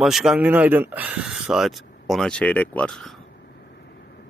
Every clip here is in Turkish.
Başkan günaydın. Saat 10'a çeyrek var.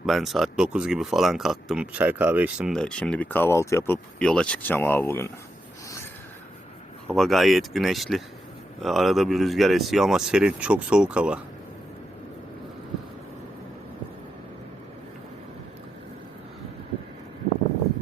Ben saat 9 gibi falan kalktım. Çay kahve içtim de şimdi bir kahvaltı yapıp yola çıkacağım abi bugün. Hava gayet güneşli. Arada bir rüzgar esiyor ama serin, çok soğuk hava.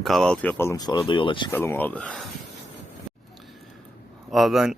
Kahvaltı yapalım sonra da yola çıkalım abi. Abi ben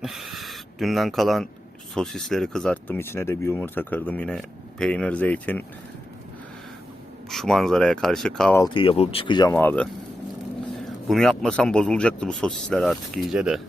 dünden kalan sosisleri kızarttım. içine de bir yumurta kırdım. Yine peynir, zeytin. Şu manzaraya karşı kahvaltıyı yapıp çıkacağım abi. Bunu yapmasam bozulacaktı bu sosisler artık iyice de.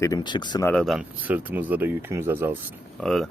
Dedim çıksın aradan. Sırtımızda da yükümüz azalsın. Öyle.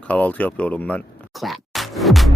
Kahvaltı yapıyorum ben. clap.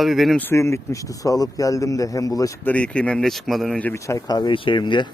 Abi benim suyum bitmişti. Su alıp geldim de hem bulaşıkları yıkayayım hem de çıkmadan önce bir çay kahve içeyim diye.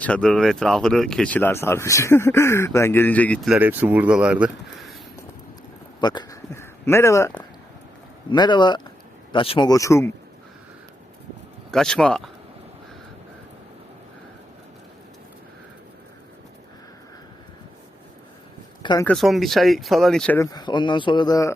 Çadırın etrafını keçiler sarmış. ben gelince gittiler hepsi buradalardı. Bak. Merhaba. Merhaba. Kaçma koçum. Kaçma. Kanka son bir çay falan içerim. Ondan sonra da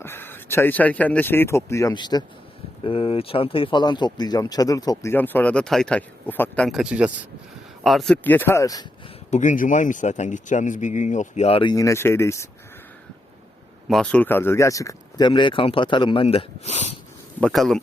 çay içerken de şeyi toplayacağım işte. Ee, çantayı falan toplayacağım. Çadır toplayacağım. Sonra da tay tay. Ufaktan kaçacağız. Artık yeter. Bugün cumaymış zaten. Gideceğimiz bir gün yol. Yarın yine şeydeyiz. Mahsur kalacağız. Gerçi Demre'ye kamp atarım ben de. Bakalım.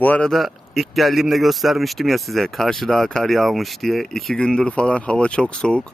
Bu arada ilk geldiğimde göstermiştim ya size karşıda kar yağmış diye. iki gündür falan hava çok soğuk.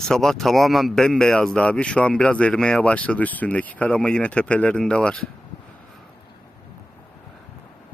Sabah tamamen bembeyazdı abi. Şu an biraz erimeye başladı üstündeki kar ama yine tepelerinde var.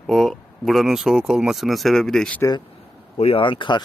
O buranın soğuk olmasının sebebi de işte o yağan kar.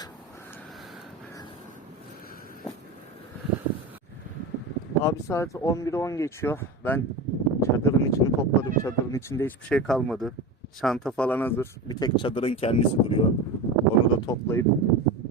Abi saat 11.10 geçiyor. Ben çadırın içini topladım. Çadırın içinde hiçbir şey kalmadı. Çanta falan hazır. Bir tek çadırın kendisi duruyor. Onu da toplayıp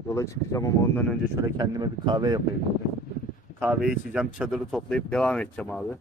yola çıkacağım ama ondan önce şöyle kendime bir kahve yapayım dedim. Kahveyi içeceğim, çadırı toplayıp devam edeceğim abi.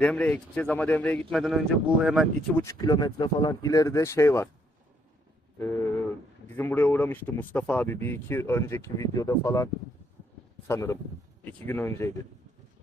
Demre'ye gideceğiz ama Demre'ye gitmeden önce bu hemen iki buçuk kilometre falan ileride şey var. Ee, bizim buraya uğramıştı Mustafa abi bir iki önceki videoda falan sanırım. iki gün önceydi.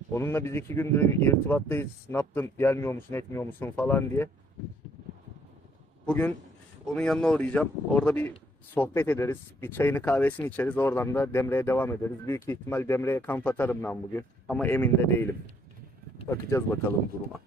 Onunla biz iki gündür irtibattayız. Ne yaptın, gelmiyor musun, etmiyor musun falan diye. Bugün onun yanına uğrayacağım. Orada bir sohbet ederiz. Bir çayını kahvesini içeriz. Oradan da Demre'ye devam ederiz. Büyük ihtimal Demre'ye kamp atarım ben bugün. Ama emin de değilim. Bakacağız bakalım duruma.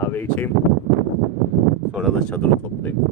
Kahve içeyim. Sonra da çadırı toplayayım.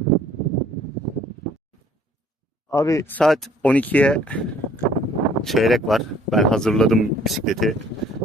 Abi saat 12'ye çeyrek var. Ben hazırladım bisikleti.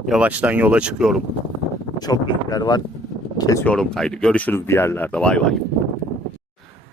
Yavaştan yola çıkıyorum. Çok rüzgar var. Kesiyorum kaydı. Görüşürüz bir yerlerde. Vay vay.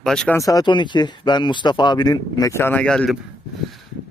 Başkan saat 12. Ben Mustafa abinin mekana geldim.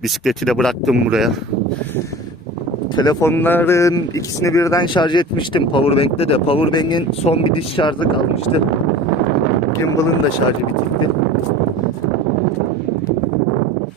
Bisikleti de bıraktım buraya. Telefonların ikisini birden şarj etmiştim Powerbank'te de. Powerbank'in son bir diş şarjı kalmıştı. Gimbal'ın da şarjı bitikti.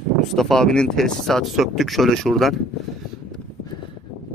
Mustafa abinin tesisatı söktük şöyle şuradan.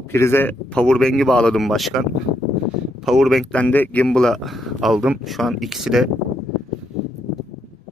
Prize powerbank'i bağladım başkan. Powerbank'ten de gimbal'a aldım. Şu an ikisi de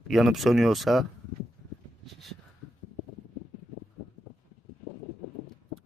yanıp sönüyorsa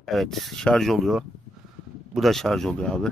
Evet şarj oluyor. Bu da şarj oluyor abi.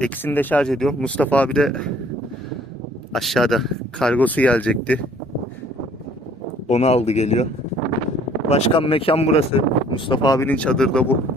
İkisini de şarj ediyorum. Mustafa abi de aşağıda kargosu gelecekti. Onu aldı geliyor. Başkan mekan burası. Mustafa abinin çadırı da bu.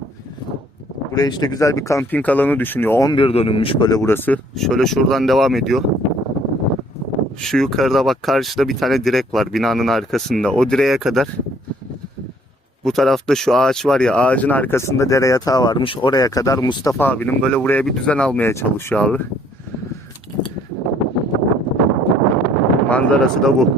Buraya işte güzel bir kamping alanı düşünüyor. 11 dönümmüş böyle burası. Şöyle şuradan devam ediyor. Şu yukarıda bak karşıda bir tane direk var binanın arkasında. O direğe kadar. Bu tarafta şu ağaç var ya ağacın arkasında dere yatağı varmış. Oraya kadar Mustafa abinin böyle buraya bir düzen almaya çalışıyor abi. Manzarası da bu.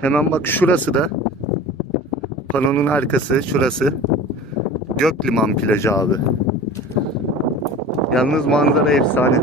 Hemen bak şurası da panonun arkası şurası Gökliman plajı abi. Yalnız manzara efsane.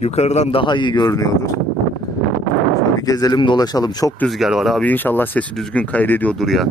yukarıdan daha iyi görünüyordur. Şöyle bir gezelim dolaşalım. Çok rüzgar var abi. İnşallah sesi düzgün kaydediyordur ya.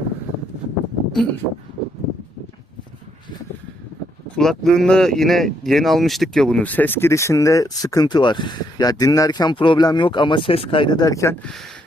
Kulaklığında yine yeni almıştık ya bunu. Ses girişinde sıkıntı var. Ya dinlerken problem yok ama ses kaydederken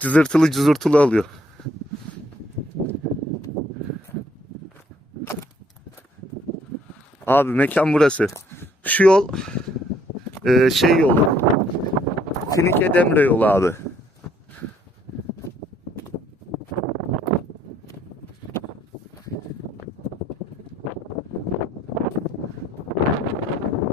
cızırtılı cızırtılı alıyor. Abi mekan burası. Şu yol e, şey yolu. Finike Demre yolu abi.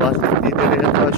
Bahsettiği dere yatağı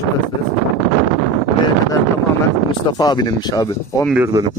kadar tamamen Mustafa abininmiş abi. 11 dönüm.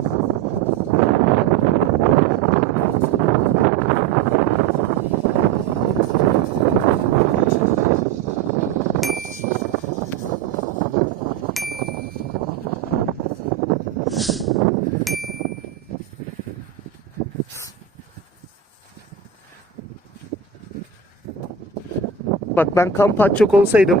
Bak ben kamp atacak olsaydım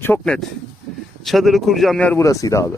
çok net. Çadırı kuracağım yer burasıydı abi.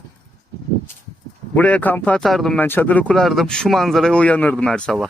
Buraya kamp atardım ben çadırı kurardım. Şu manzaraya uyanırdım her sabah.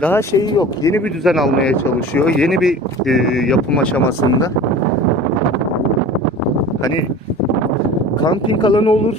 Daha şeyi yok. Yeni bir düzen almaya çalışıyor. Yeni bir e, yapım aşamasında. Hani kamping alanı olur.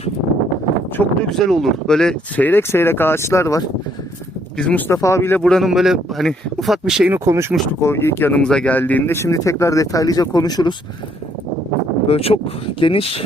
Çok da güzel olur. Böyle seyrek seyrek ağaçlar var. Biz Mustafa abiyle buranın böyle hani ufak bir şeyini konuşmuştuk o ilk yanımıza geldiğinde. Şimdi tekrar detaylıca konuşuruz. Böyle çok geniş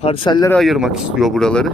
parsellere ayırmak istiyor buraları.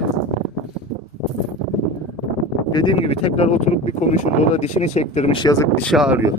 Dediğim gibi tekrar oturup bir konuşuruz. O da dişini çektirmiş. Yazık dişi ağrıyor.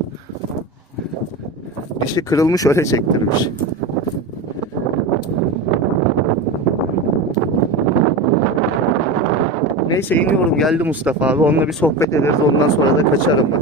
Dişi kırılmış öyle çektirmiş. Neyse iniyorum geldi Mustafa abi. Onunla bir sohbet ederiz. Ondan sonra da kaçarım ben.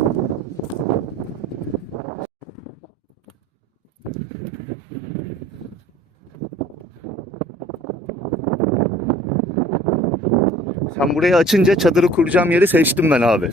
Sen burayı açınca çadırı kuracağım yeri seçtim ben abi.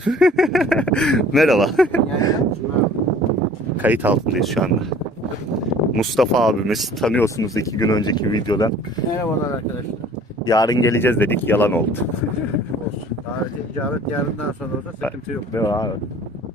Merhaba. Kayıt altındayız şu anda. Mustafa abimiz tanıyorsunuz iki gün önceki videodan. Merhabalar arkadaşlar. Yarın geleceğiz dedik yalan oldu. Olsun. Davete icabet yarından sonra olsa sıkıntı yok. Ne var abi?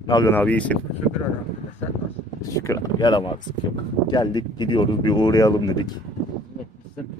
Ne yapıyorsun abi iyisin? Şükür elhamdülillah. Sen nasılsın? Şükür abi yaramazlık yok. Geldik gidiyoruz bir uğrayalım dedik.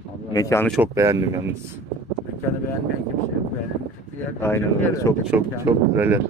Allah Mekanı çok beğendim yalnız. Mekanı beğenmeyen kimse yok. Beğenen bir yer. Aynen Çok öyle. Çok çok çok güzel yer.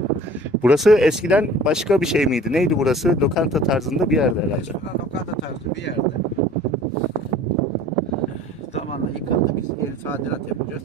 Burası eskiden başka bir şey miydi? Neydi burası? Lokanta tarzında bir yerde herhalde. Eskiden lokanta tarzı bir yerde. Zamanla yıkıldı. Biz yeni tadilat yapacağız.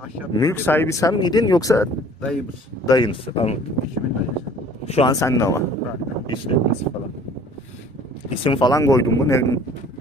Aşağı Mülk sahibi sen miydin yoksa Dayımız. dayınız? Anladım. Eşimin dayısı. Şu an sende ama. İşletmesi falan. İsim falan koydun mu? Ne?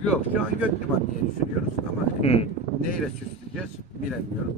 Yok şu an Gökliman diye düşünüyoruz ama Hı. neyle süsleyeceğiz bilemiyorum.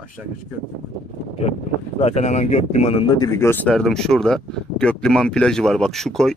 Başlangıç Gökliman. Gökliman. Zaten hemen Gökliman'ın dibi gösterdim şurada. Gökliman plajı var. Bak şu koy.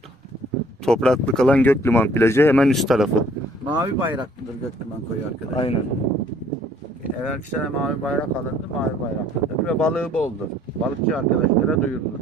Topraklı kalan Gökliman plajı hemen üst tarafı. Mavi bayraklıdır Gökliman koyu arkadaşlar. Aynen. Evvelki sene mavi bayrak alındı, mavi bayraklıdır ve balığı boldur. Balıkçı arkadaşlara duyurulur.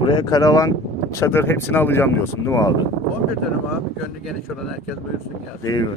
Buraya karavan, çadır hepsini alacağım diyorsun değil mi abi? 11 dönüm abi, gönlü geniş olan herkes buyursun ya. Değil mi?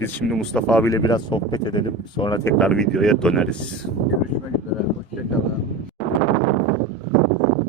Biz şimdi Mustafa abiyle biraz sohbet edelim. Sonra tekrar videoya döneriz. Görüşmek üzere, hoşçakalın.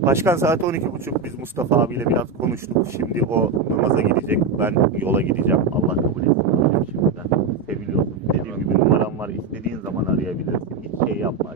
Başkan saat 12.30 biz Mustafa abiyle biraz konuştuk. Şimdi o namaza gidecek. Ben yola gideceğim. Allah kabul etsin. abim Şimdiden seviliyorsun. Dediğim gibi numaram var. İstediğin zaman arayabilirsin. Hiç şey yapma.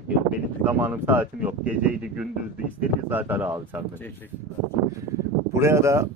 Benim saatim yok. Geceydi gündüzdü. İstediğin saat ara abi sen beni. Teşekkürler. Buraya da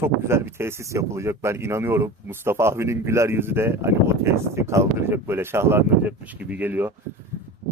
çok güzel bir tesis yapılacak. Ben inanıyorum. Mustafa abinin güler yüzü de hani o tesisi kaldıracak böyle şahlandıracakmış gibi geliyor.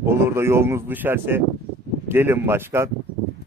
Olur da yolunuz düşerse gelin başkan.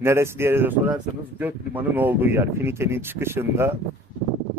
Neresi diye de sorarsanız Gökliman'ın olduğu yer. Finike'nin çıkışında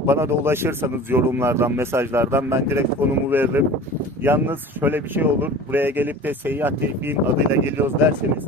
bana da ulaşırsanız yorumlardan, mesajlardan ben direkt konumu veririm. Yalnız şöyle bir şey olur. Buraya gelip de seyyah tevfiğin adıyla geliyoruz derseniz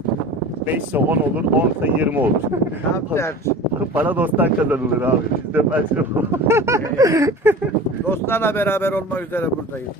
5 ise 10 olur, 10 ise 20 olur. Tam tersi. Para dosttan kazanılır abi. Bizde felsefe Dostlarla beraber olmak üzere buradayız.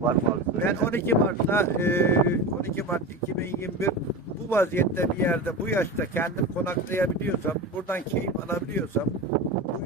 var mı abi? Ben 12 Mart'ta e, 12 Mart 2021 bu vaziyette bir yerde bu yaşta kendim konaklayabiliyorsam, buradan keyif alabiliyorsam,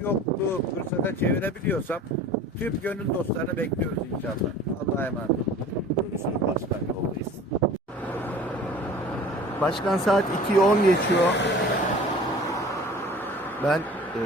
yokluğu fırsata çevirebiliyorsam tüm gönül dostlarını bekliyoruz inşallah. Allah'a emanet. Görüşürüz başkan yoldayız. Başkan saat 2'yi 10 geçiyor. Ben eee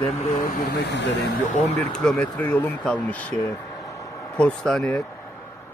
Demre'ye girmek üzereyim. Bir 11 kilometre yolum kalmış şeye, postaneye.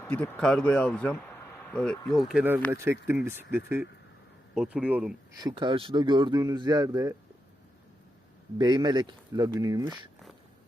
Gidip kargoyu alacağım. Böyle yol kenarına çektim bisikleti. Oturuyorum. Şu karşıda gördüğünüz yerde Beymelek lagünüymüş.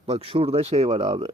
Bak şurada şey var abi.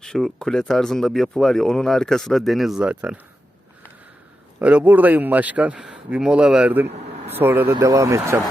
Şu kule tarzında bir yapı var ya onun arkasında deniz zaten. Öyle buradayım başkan. Bir mola verdim. Sonra da devam edeceğim.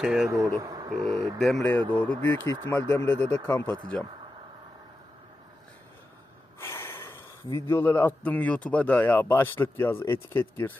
Şeye doğru. e, Demre'ye doğru. Büyük ihtimal Demre'de de kamp atacağım. Videoları attım YouTube'a da ya başlık yaz, etiket gir.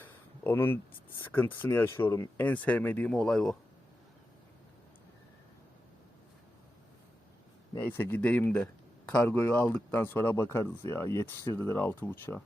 Onun sıkıntısını yaşıyorum. En sevmediğim olay o. Neyse gideyim de kargoyu aldıktan sonra bakarız ya. Yetiştirdiler altı buçuğa.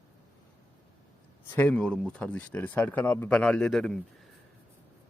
Sevmiyorum bu tarz işleri. Serkan abi ben hallederim.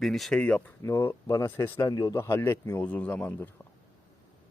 Beni şey yap. Ne o bana seslen diyordu. Halletmiyor uzun zamandır.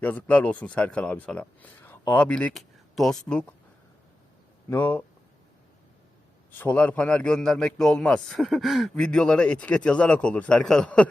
Yazıklar olsun Serkan abi sana. Abilik, dostluk, ne o solar panel göndermekle olmaz. Videolara etiket yazarak olur Serkan.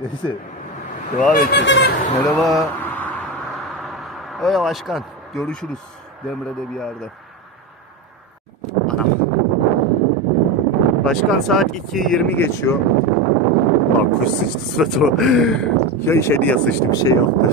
Neyse. Devam edeceğiz. Merhaba. Öyle başkan. Görüşürüz. Demre'de bir yerde. Anam. Başkan saat 2.20 geçiyor. Bak kuş sıçtı suratıma. ya işedi ya sıçtı bir şey yaptı.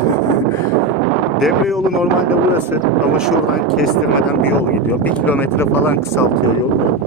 Demre yolu normalde burası ama şuradan kestirmeden bir yol gidiyor. Bir kilometre falan kısaltıyor yolu.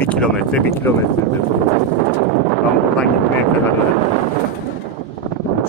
Bir kilometre, bir kilometredir. Ama buradan gitmeye verdim.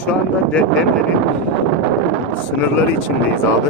Şu anda De- Demre'nin sınırları içindeyiz abi.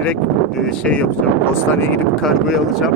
Direkt e, şey yapacağım. Postaneye gidip kargoyu alacağım.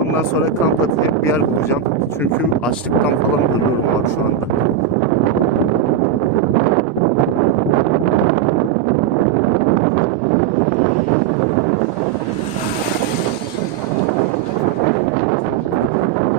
Ondan sonra kamp atacak bir yer bulacağım. Çünkü açlıktan falan ölüyorum abi şu anda.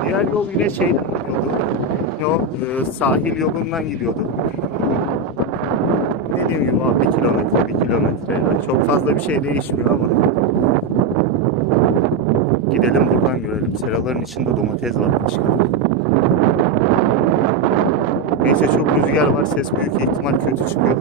Diğer yol yine şeyden gidiyordu. O e, sahil yolundan gidiyordu. Dediğim gibi abi bir kilometre, bir kilometre. Yani çok fazla bir şey değişmiyor ama. Gidelim buradan görelim. Seraların içinde domates var başka. Neyse çok rüzgar var. Ses büyük ihtimal kötü çıkıyor.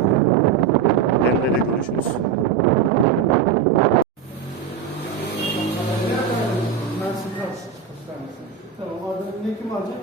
Emre'de görüşürüz. Ardından kim alacak?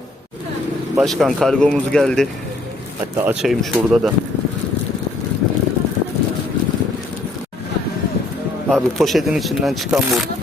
Başkan kargomuz geldi. Hatta açayım şurada da. Abi poşetin içinden çıkan bu.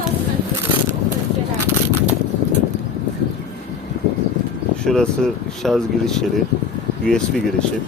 Şurası şarj giriş yeri. USB girişi.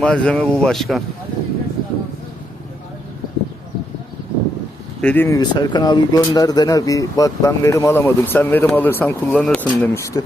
Malzeme bu başkan. Dediğim gibi Serkan abi gönder dene bir bak ben verim alamadım. Sen verim alırsan kullanırsın demişti.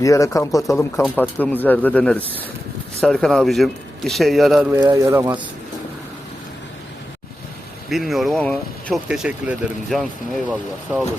Bir yere kamp atalım. Kamp attığımız yerde deneriz. Serkan abicim işe yarar veya yaramaz. Bilmiyorum ama çok teşekkür ederim. Cansın eyvallah sağ olasın.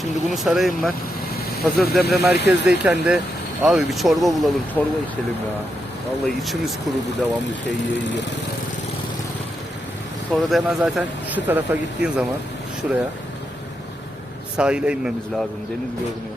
Şimdi bunu sarayım ben. Hazır Demre merkezdeyken de abi bir çorba bulalım. Çorba içelim ya. Vallahi içimiz kurudu devamlı şey yiye yiye. Sonra da hemen zaten şu tarafa gittiğin zaman şuraya sahile inmemiz lazım. Deniz görünüyor.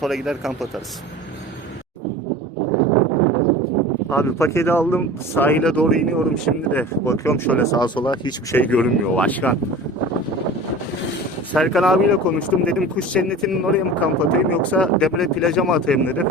Sonra gider kamp atarız. Abi paketi aldım. Sahile doğru iniyorum şimdi de. Bakıyorum şöyle sağa sola hiçbir şey görünmüyor başkan. Serkan abiyle konuştum. Dedim kuş cennetinin oraya mı kamp atayım yoksa Demre plaja mı atayım dedim.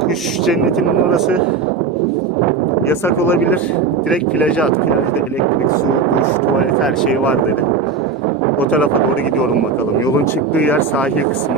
Kuş cennetinin orası yasak olabilir. Direkt plaja at. Plajda elektrik, su, duş, tuvalet her şey var dedi. O tarafa doğru gidiyorum bakalım. Yolun çıktığı yer sahil kısmı.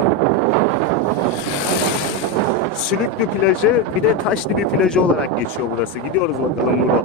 Sülüklü plajı bir de Taşdibi plajı olarak geçiyor burası. Gidiyoruz bakalım burada.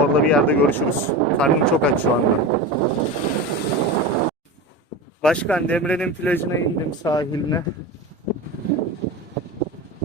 Orada bir yerde görüşürüz. Karnım çok aç şu anda. Başkan Demre'nin plajına indim sahiline.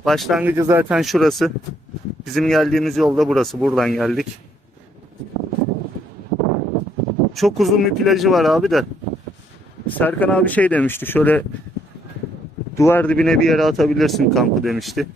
Başlangıcı zaten şurası. Bizim geldiğimiz yolda burası. Buradan geldik. Çok uzun bir plajı var abi de. Serkan abi şey demişti. Şöyle duvar dibine bir yere atabilirsin kampı demişti.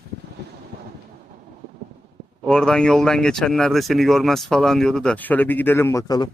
Oradan yoldan geçenler de seni görmez falan diyordu da. Şöyle bir gidelim bakalım.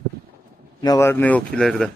Ne var ne yok ileride.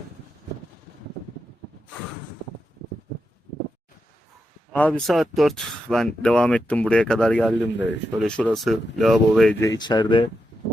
Abi saat 4. Ben devam ettim buraya kadar geldim de. Şöyle şurası lavabo ve içeride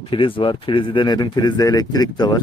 priz var. Prizi denedim. Prizde elektrik de var.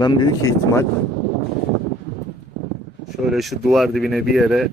Ben büyük ihtimal şöyle şu duvar dibine bir yere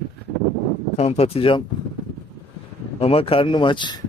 kamp atacağım. Ama karnım aç.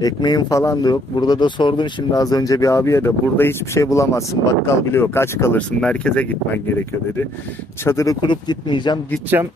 Ekmeğim falan da yok. Burada da sordum şimdi az önce bir abiye de burada hiçbir şey bulamazsın. Bakkal bile yok. Aç kalırsın. Merkeze gitmen gerekiyor dedi. Çadırı kurup gitmeyeceğim. Gideceğim.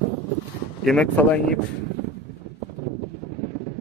Yemek falan yiyip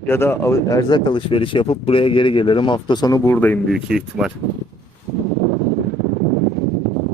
ya da erzak alışveriş yapıp buraya geri gelirim. Hafta sonu buradayım büyük ihtimal.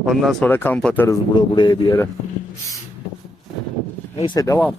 Ondan sonra kamp atarız bura buraya bir yere. Neyse devam.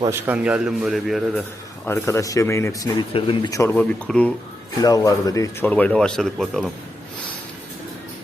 Başkan geldim böyle bir yere de. Arkadaş yemeğin hepsini bitirdim. Bir çorba bir kuru pilav var dedi. Çorbayla başladık bakalım.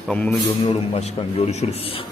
Ben bunu gömüyorum başkan. Görüşürüz.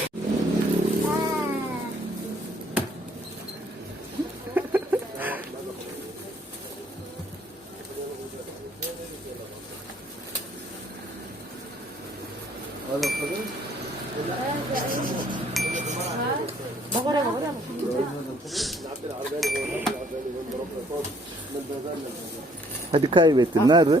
Hadi kaybettin. Nerede?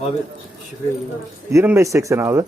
Abi şifreyi bilmiyorum. 25.80 abi.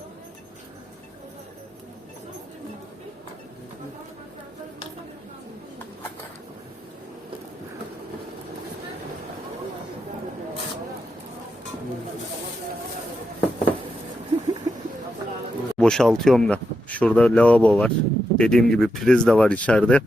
Boşaltıyorum da. Şurada lavabo var. Dediğim gibi priz de var içeride.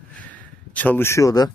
Çalışıyor da.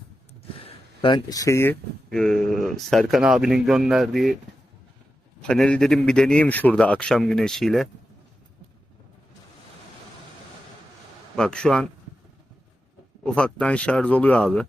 Ben şeyi e, Serkan abinin gönderdiği Paneli dedim bir deneyeyim şurada akşam güneşiyle. Bak şu an ufaktan şarj oluyor abi.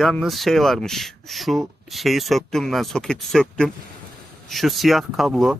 Yalnız şey varmış. Şu şeyi söktüm ben soketi söktüm. Şu siyah kablo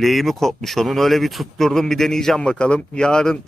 lehimi kopmuş onun. Öyle bir tutturdum bir deneyeceğim bakalım. Yarın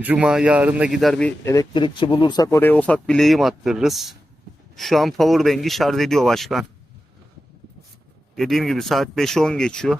Cuma yarın da gider bir elektrikçi bulursak oraya ufak bir lehim attırırız. Şu an powerbank'i şarj ediyor başkan. Dediğim gibi saat 5'e 10 geçiyor.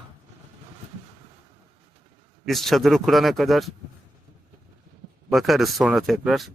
Biz çadırı kurana kadar bakarız sonra tekrar.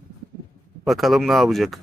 Bakalım ne yapacak.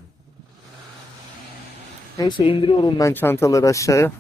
Neyse indiriyorum ben çantaları aşağıya.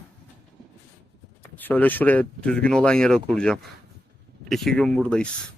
Şöyle şuraya düzgün olan yere kuracağım. İki gün buradayız.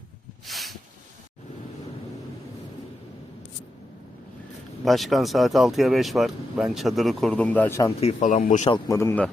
Başkan saat 6'ya 5 var. Ben çadırı kurdum daha çantayı falan boşaltmadım da.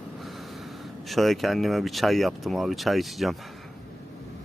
Şöyle kendime bir çay yaptım abi çay içeceğim.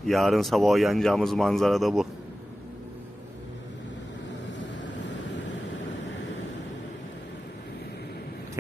Yarın sabah uyanacağımız manzara da bu.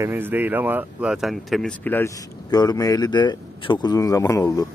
Temiz değil ama zaten temiz plaj görmeyeli de çok uzun zaman oldu.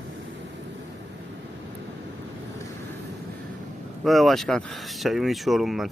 Böyle başkan çayımı içiyorum ben.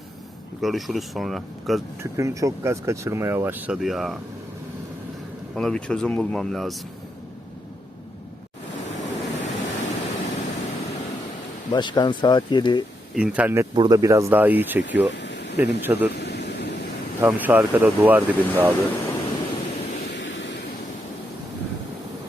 Görüşürüz sonra. Gaz, tüpüm çok gaz kaçırmaya başladı ya. Ona bir çözüm bulmam lazım. Başkan saat 7. İnternet burada biraz daha iyi çekiyor. Benim çadır tam şu arkada duvar dibinde abi.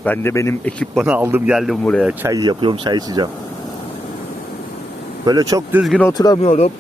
Ben de benim ekipmanı aldım geldim buraya. Çay yapıyorum çay içeceğim. Böyle çok düzgün oturamıyorum.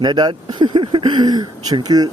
Neden? Çünkü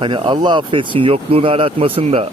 hani Allah affetsin yokluğunu aratmasın da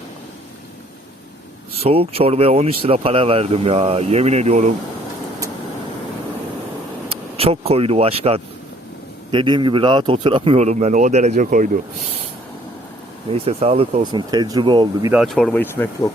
soğuk çorbaya 13 lira para verdim ya. Yemin ediyorum. Çok koydu başkan. Dediğim gibi rahat oturamıyorum ben. O derece koydu. Neyse sağlık olsun. Tecrübe oldu. Bir daha çorba içmek yok.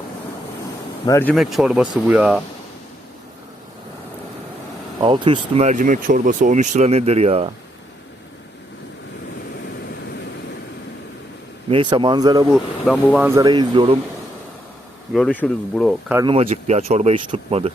Mercimek çorbası bu ya. Altı üstü mercimek çorbası 13 lira nedir ya? Neyse manzara bu. Ben bu manzarayı izliyorum. Görüşürüz bro. Karnım acıktı ya çorba hiç tutmadı.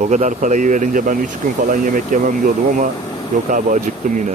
O kadar parayı verince ben 3 gün falan yemek yemem diyordum ama yok abi acıktım yine.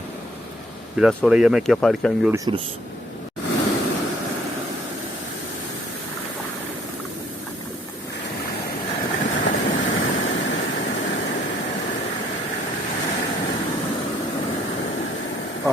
Biraz sonra yemek yaparken görüşürüz.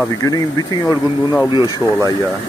Abi günün bütün yorgunluğunu alıyor şu olay ya.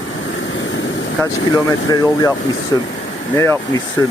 Kaç kilometre yol yapmışsın, ne yapmışsın.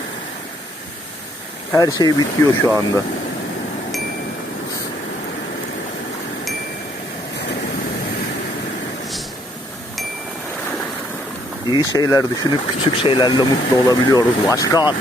Her şey bitiyor şu anda. İyi şeyler düşünüp küçük şeylerle mutlu olabiliyoruz başkan.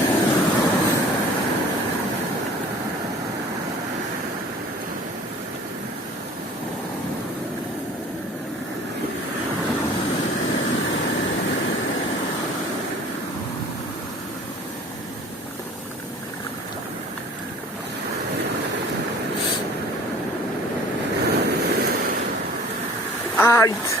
Ait.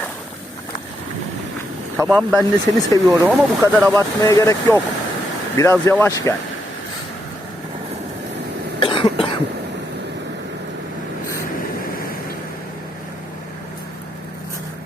Tamam ben de seni seviyorum ama bu kadar abartmaya gerek yok. Biraz yavaş gel.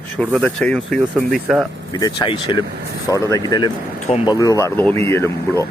Şurada da çayın suyu ısındıysa bir de çay içelim. Sonra da gidelim. Ton balığı vardı onu yiyelim bro.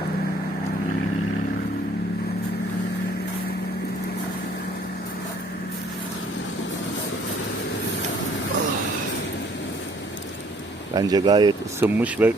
Bence gayet ısınmış ve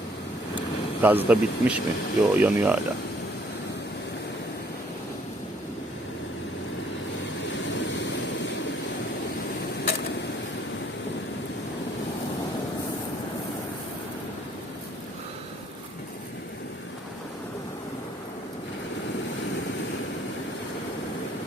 gazda bitmiş mi? Yo yanıyor hala.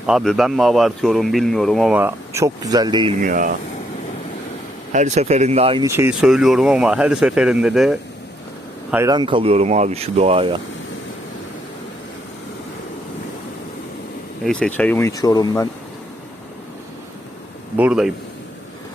Abi ben mi abartıyorum bilmiyorum ama çok güzel değil mi ya? Her seferinde aynı şeyi söylüyorum ama her seferinde de hayran kalıyorum abi şu doğaya. Neyse çayımı içiyorum ben. Buradayım.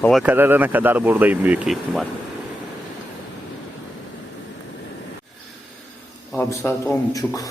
Hava kararana kadar buradayım büyük ihtimal. Abi saat on buçuk.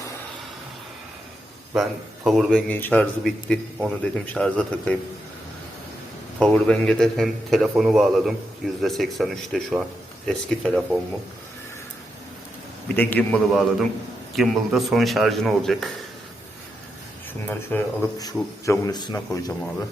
Ben powerbank'in şarjı bitti. Onu dedim şarja takayım. Powerbank'e de hem telefonu bağladım. %83'te şu an. Eski telefon bu. Bir de gimbal'ı bağladım. Gimbal'da son şarjın olacak. Şunları şöyle alıp şu camın üstüne koyacağım abi.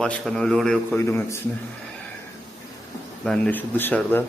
Başkan öyle oraya koydum hepsini. Ben de şu dışarıda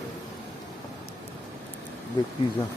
bekleyeceğim.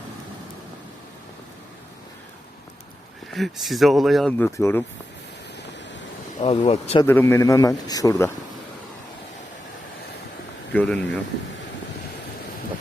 Size olayı anlatıyorum. Abi bak çadırım benim hemen şurada. Görünmüyor. Bak.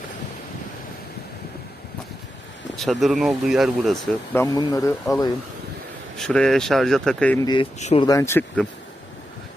Çadırın olduğu yer burası. Ben bunları alayım. Şuraya şarja takayım diye şuradan çıktım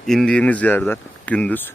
indiğimiz yerden gündüz.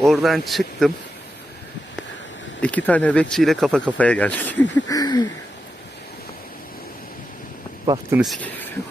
Oradan çıktım. İki tane bekçiyle kafa kafaya geldik. Baktınız ki.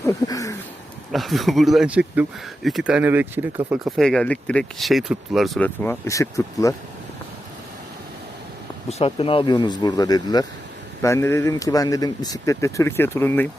Abi buradan çıktım. İki tane bekçiyle kafa kafaya geldik. Direkt şey tuttular suratıma. ışık tuttular. Bu saatte ne yapıyorsunuz burada dediler. Ben de dedim ki ben dedim bisikletle Türkiye turundayım.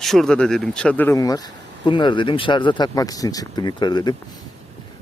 Şurada da dedim çadırım var. Bunları dedim şarja takmak için çıktım yukarı dedim.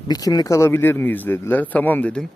Bir kimlik alabilir miyiz dediler. Tamam dedim.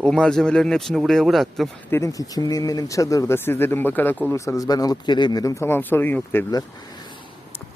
O malzemelerin hepsini buraya bıraktım. Dedim ki kimliğim benim çadırda. Siz dedim bakarak olursanız ben alıp geleyim dedim. Tamam sorun yok dediler.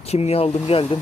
Kimliği aldım geldim.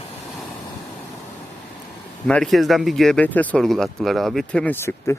Merkezden bir GBT sorgulattılar abi. Temiz çıktı.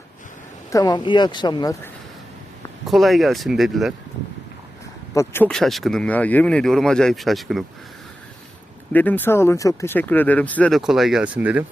Tamam iyi akşamlar. kolay gelsin dediler. Bak çok şaşkınım ya. Yemin ediyorum acayip şaşkınım. Dedim sağ olun çok teşekkür ederim. Size de kolay gelsin dedim.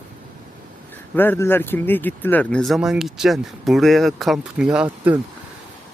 Verdiler kimliği gittiler. Ne zaman gideceksin? Buraya kamp niye attın?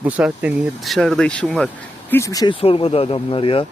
Bu saatte niye dışarıda işim var? Hiçbir şey sormadı adamlar ya.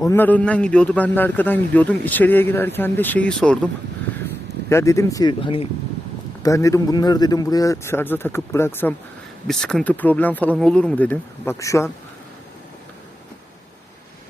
Onlar önden gidiyordu ben de arkadan gidiyordum. İçeriye girerken de şeyi sordum. Ya dedim ki hani ben dedim bunları dedim buraya şarja takıp bıraksam bir sıkıntı problem falan olur mu dedim. Bak şu an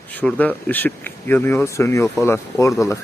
şurada ışık yanıyor sönüyor falan oradalar.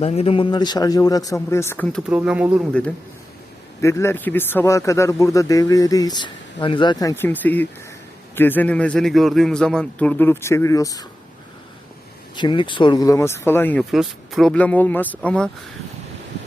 Ben dedim bunları şarja bıraksam buraya sıkıntı problem olur mu dedim. Dediler ki biz sabaha kadar burada devriyedeyiz. Hani zaten kimseyi gezeni mezeni gördüğümüz zaman durdurup çeviriyoruz. Kimlik sorgulaması falan yapıyoruz. Problem olmaz ama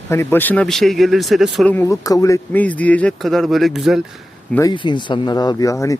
hani başına bir şey gelirse de sorumluluk kabul etmeyiz diyecek kadar böyle güzel naif insanlar abi ya. Hani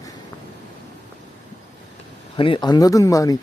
hani anladın mı hani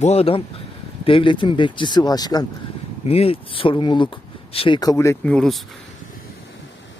bu adam devletin bekçisi başkan. Niye sorumluluk şey kabul etmiyoruz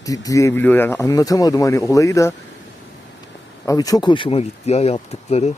di- diyebiliyor yani anlatamadım hani olayı da abi çok hoşuma gitti ya yaptıkları.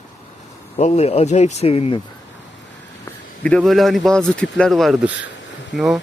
Vallahi acayip sevindim. Bir de böyle hani bazı tipler vardır. Ne o?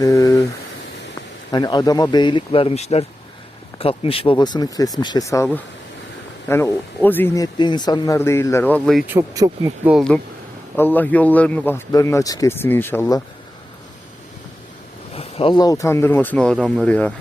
Ee, hani adama beylik vermişler. Kapmış babasını kesmiş hesabı. Yani o, o zihniyette insanlar değiller. Vallahi çok çok mutlu oldum. Allah yollarını bahtlarını açık etsin inşallah. Allah utandırmasın o adamları ya.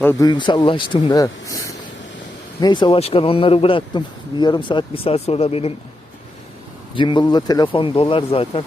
ya duygusallaştım da. Neyse başkan onları bıraktım. Bir yarım saat bir saat sonra benim Gimbal'la telefon dolar zaten.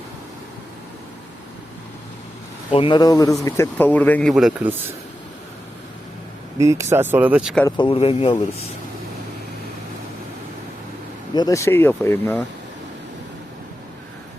Onları alırız bir tek powerbank'i bırakırız. Bir iki saat sonra da çıkar powerbank'i alırız. Ya da şey yapayım ya.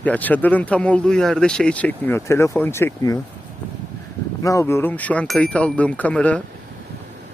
Ya çadırın tam olduğu yerde şey çekmiyor. Telefon çekmiyor. Ne yapıyorum? Şu an kayıt aldığım kamera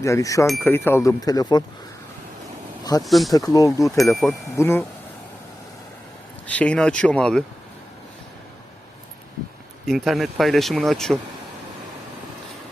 yani şu an kayıt aldığım telefon hattın takılı olduğu telefon. Bunu şeyini açıyorum abi. İnternet paylaşımını açıyorum.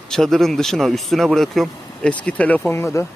Çadırın dışına üstüne bırakıyorum. Eski telefonla da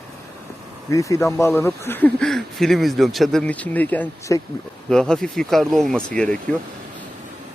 Wi-Fi'den bağlanıp film izliyorum. Çadırın içindeyken çekmiyor. Hafif yukarıda olması gerekiyor.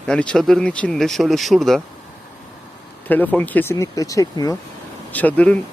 Yani çadırın içinde şöyle şurada telefon kesinlikle çekmiyor. Çadırın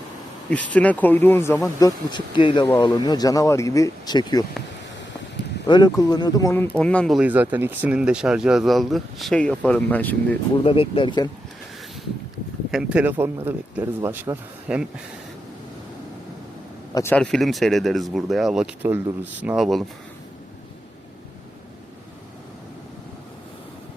üstüne koyduğun zaman 4.5G ile bağlanıyor. Canavar gibi çekiyor. Öyle kullanıyordum. Onun ondan dolayı zaten ikisinin de şarjı azaldı. Şey yaparım ben şimdi burada beklerken hem telefonları bekleriz başkan hem açar film seyrederiz burada ya vakit öldürürüz. Ne yapalım?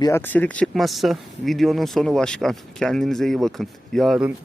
Bir aksilik çıkmazsa videonun sonu başkan. Kendinize iyi bakın. Yarın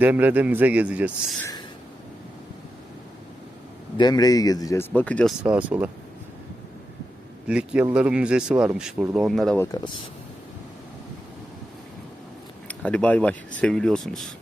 Demre'de müze gezeceğiz. Demre'yi gezeceğiz. Bakacağız sağa sola. Likyalıların müzesi varmış burada. Onlara bakarız. Hadi bay bay. Seviliyorsunuz.